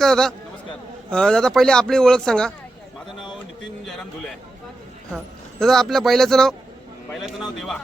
नमस्कार दादा. नमस्कार. अ, दादा पहिले आपली ओळख सांगा. माझं नाव नितीन जयराम धुले आहे. हां. दादा आपल्या बैलाचं नाव? पहिल्याचं नाव देवा.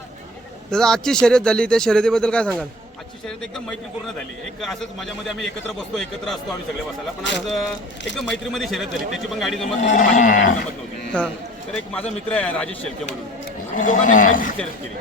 दादा आजची शर्यत झाली त्या शर्यतीबद्दल काय सांगाल? आजची शर्यत एकदम मैत्रीपूर्ण झाली. एक असंच माझ्यामध्ये आम्ही एकत्र बसतो एकत्र असतो आम्ही सगळे बसायला. पण आज अं, एकदम मैत्रीमध्ये शर्यत झाली. त्याची पण गाडी जमत नव्हती माझी पण गाडी जमत नव्हती. हां. तर एक माझा मित्र आहे राजेश शेलके म्हणून. आम्ही दोघांनी शर्यत केली.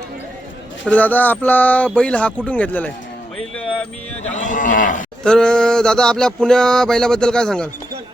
तर दादा आपला बैल हा कुठून घेतलेला आहे? बैल अं, मी जालनावरून घेतला. तर दादा आपल्या पुण्या बैलाबद्दल काय सांगाल?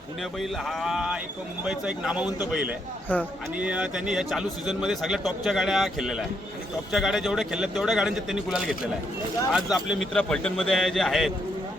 पुण्या बैल हा एक मुंबईचा एक नामवंत बैल आहे. हां. आणि त्यांनी या चालू सीझनमध्ये सगळ्या टॉपच्या गाड्या खेळलेल्या आहे आणि टॉपच्या गाड्या जेवढ्या खेळल्या तेवढ्या गाड्यांचे त्यांनी गुलाल घेतलेला आहे. आज आपले मित्र फलटणमध्ये जे आहेत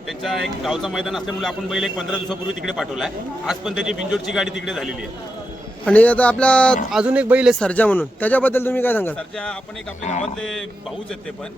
त्यांचा एक गावचा मैदान असल्यामुळे आपण बैल एक पंधरा दिवसापूर्वी तिकडे पाठवला आहे. आज पण त्याची बिंजोडची गाडी तिकडे झालेली आहे. आणि आता आपला अजून एक बैल आहे सरजा म्हणून. त्याच्याबद्दल तुम्ही काय सांगाल? सरजा आपण एक आपल्या गावातले भाऊच आहेत ते पण.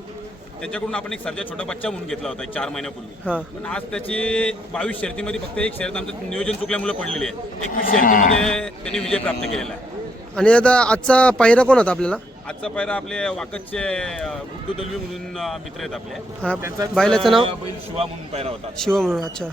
त्यांच्याकडून आपण एक सरजा छोटा बच्चा म्हणून घेतला होता एक चार महिन्यापूर्वी. हां. पण आज त्याची बावीस शर्यतीमध्ये फक्त एक शर्यत आमचं नियोजन चुकल्यामुळे पडलेली आहे. एकवीस शर्यतीमध्ये त्यांनी विजय प्राप्त केलेला आहे. आणि आता आजचा पायरा कोण होता आपल्याला? आजचा पायरा आपले वाकदचे अं, गुड्डू दलवी म्हणून अं, मित्र आहेत आपले. हा, त्यांचाच बैलाचं नाव? अं, बैल शिवा म्हणून पायरा होता. शिव म्हणून अच्छा.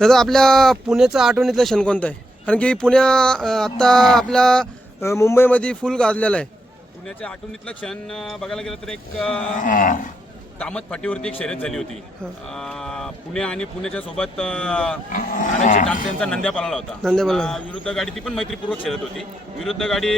दादा आपल्या पुण्याचं आठवणीतलं क्षण कोणतं आहे? कारण की पुण्या अ, आत्ता आपल्या मुंबईमध्ये फुल गाजलेला आहे. पुण्याच्या आठवणीतला क्षण बघायला गेलं तर एक अं, कामत फाटीवरती एक शर्यत झाली होती. पुणे आणि पुण्याच्या सोबत यांचा नंद्या पळाला होता. विरुद्ध गाडी ती पण मैत्रीपूर्वक शर्यत होती. विरुद्ध गाडी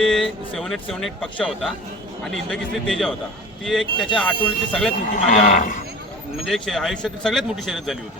सेव्हन एट सेव्हन एट पक्षा होता आणि इंदकिस्त्री तेजा होता. ती एक त्याच्या आठवणीतली सगळ्यात मोठी माझ्या म्हणजे एक आयुष्यातील सगळ्यात मोठी शर्यत झाली होती.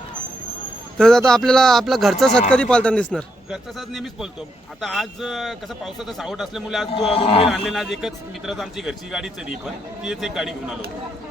तर आता आपल्याला आपला घरचा साथ कधी पालताना दिसणार? घरचा साज नेहमीच बोलतो आता आज अं, कसं पावसाचं सावट असल्यामुळे आज दो- दोन बैल आणले ना आज एकच मित्राचं आमची घरची गाडी चली पण तीच एक गाडी घेऊन आलो.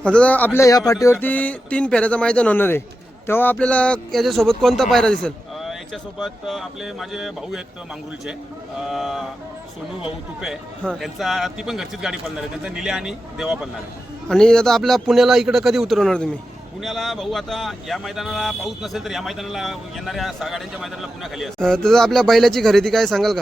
आता आपल्या या फाटीवरती तीन फेऱ्याचं मैदान होणार आहे. तेव्हा आपल्याला याच्यासोबत कोणता पायरा दिसेल? अं, याच्यासोबत अं, आपले माझे भाऊ आहेत मांगरुलचे. अं, सोनू भाऊ तुपे. त्यांचा ती पण घरचीच गाडी पळणार आहे. त्यांचा निल्या आणि देवा पळणार आहे. आणि आता आपल्या पुण्याला इकडं कधी उतरवणार तुम्ही? पुण्याला भाऊ आता या मैदानाला पाऊस नसेल तर या मैदानाला येणाऱ्या सहा गाड्यांच्या मैदानाला पुण्याखाली असतं तर आपल्या बैलाची खरेदी काय सांगाल का?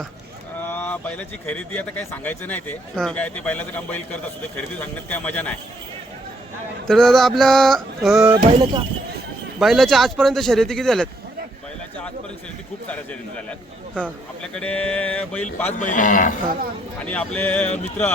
अं, बैलाची खरेदी आता काही सांगायचं नाही ते. काय ते बैलाचं काम बैल करत असतो ते खरेदी सांगण्यात काय मजा नाही. तर दादा आपल्या अ, बैलाच्या बैलाच्या आजपर्यंत शर्यती किती झाल्यात? बैलाच्या आजपर्यंत शर्यती खूप साऱ्या शर्यती झाल्यात. हां. आपल्याकडे बैल पाच बैल आहेत. आणि आपले मित्र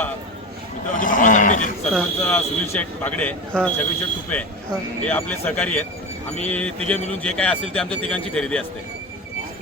सरपंच सुनील शेठ बागडे. छबी शेठ तुपे हे. आपले सहकारी आहेत. आम्ही तिघे मिळून जे काय असेल ते आमच्या तिघांची खरेदी असते.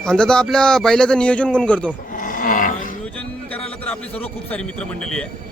आणि दादा आपल्या बैलाचं नियोजन कोण करतो? नियोजन करायला तर आपली सर्व खूप सारी मित्रमंडळी आहे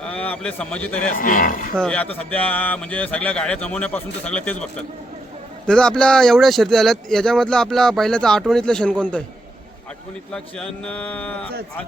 अं, आपले संभाजी तरे असतील हे. आता सध्या म्हणजे सगळ्या गाड्या जमवण्यापासून तर सगळं तेच बघतात. दादा आपल्या एवढ्या शर्ती झाल्यात याच्यामधलं आपल्या बैलाचं आठवणीतलं क्षण कोणतं आहे? आठवणीतला क्षण आज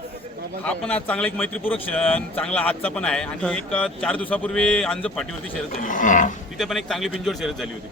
हा पण आज चांगला एक मैत्रीपूर्वक क्षण चांगला आजचा पण आहे. आणि एक चार दिवसापूर्वी अंज फाटीवरती शर्यत झाली होती. तिथे पण एक चांगली पिंजोड शर्यत झाली होती.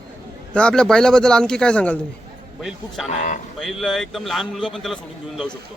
तर आपल्या बैलाबद्दल आणखी काय सांगाल तुम्ही? बैल खूप छान आहे. बैल एकदम लहान मुलगा पण त्याला सोडून घेऊन जाऊ शकतो.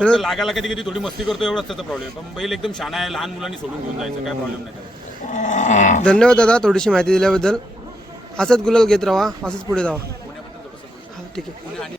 तर- लागायला कधी कधी थोडी मस्ती करतो एवढाच त्याचा प्रॉब्लेम पण बैल एकदम छान आहे. लहान मुलांनी सोडून घेऊन जायचं काय प्रॉब्लेम नाही त्याला. धन्यवाद दादा थोडीशी माहिती दिल्याबद्दल. असंच गुलाल घेत राहा. असंच पुढे जावा. हा ठीक आहे. पुणे आणि